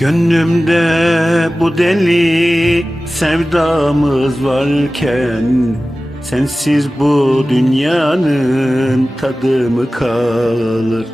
Gönlümde bu deli sevdamız varken Sensiz bu dünyanın tadı mı kalır?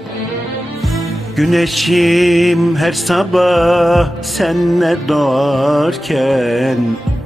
Güneşim her sabah senle doğarken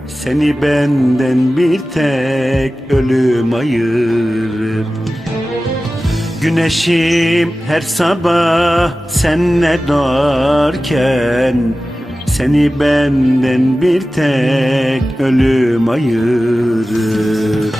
Seni benden bir tek ölüm ayırır Güneşim her sabah senle doğarken Seni benden bir tek ölüm ayırır.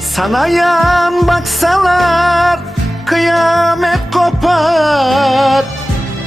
Sana yan baksalar kıyamet kopar.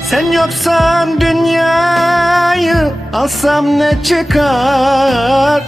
Sen yoksan dünyayı alsam ne çıkar?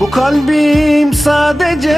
Bu kalbim sadece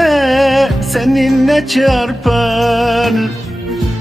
seninle çarpar.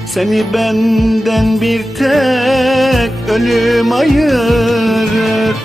Seni benden bir tek ölüm ayırır.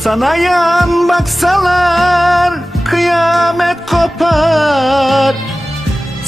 Sana yan baksalar kıyamet kopar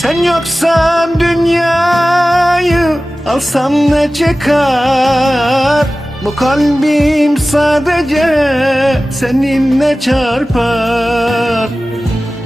Sen yoksan dünyayı alsam ne çıkar Bu kalbim sadece seninle çarpar.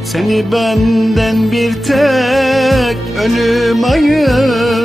Seni benden bir tek ölüm ayırır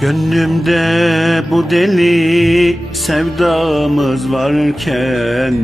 Gönlümde bu deli sevdamız varken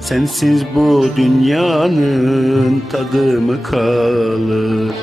Sensiz bu dünyanın tadı mı kalır?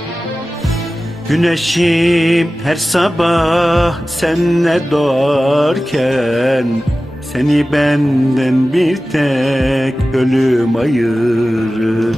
Güneşim her sabah senle doğarken Seni benden bir tek ölüm ayırır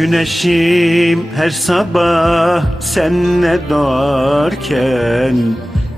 Güneşim her sabah senle doğarken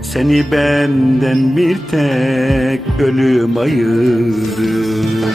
Seni benden bir tek ölüm ayırır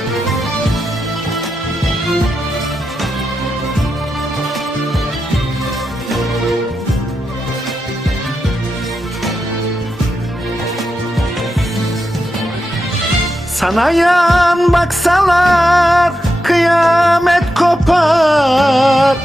Sana yan baksalar kıyamet kopar.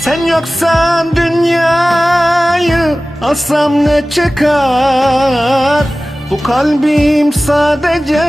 Sen yoksan dünyayı alsam ne çıkar? Bu kalbim sadece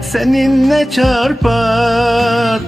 seninle çarpar.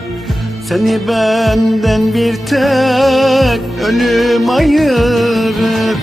Seni benden bir tek ölüm ayırır.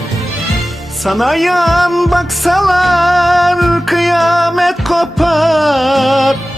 Sana yan baksalar kıyamet kopar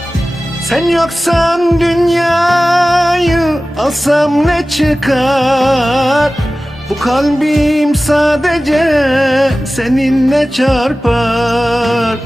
Sen yoksan dünyayı alsam ne çıkar? Bu kalbim sadece seninle çarpar.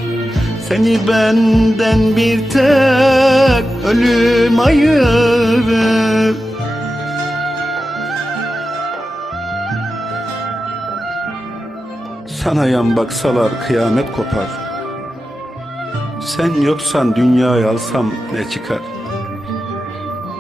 Seni benden bir tek ölüm ayırır. Sana yan baksalar kıyamet kopar Sen yoksan dünyayı alsam ne çıkar?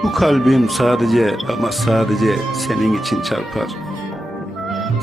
Bu kalbim sadece ama sadece senin için çarpar.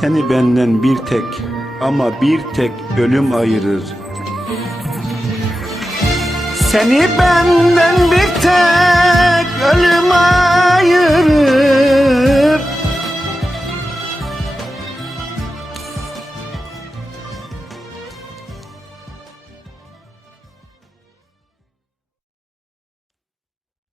Seni benden bir tek ama bir tek ölüm ayırır. Seni benden bir tek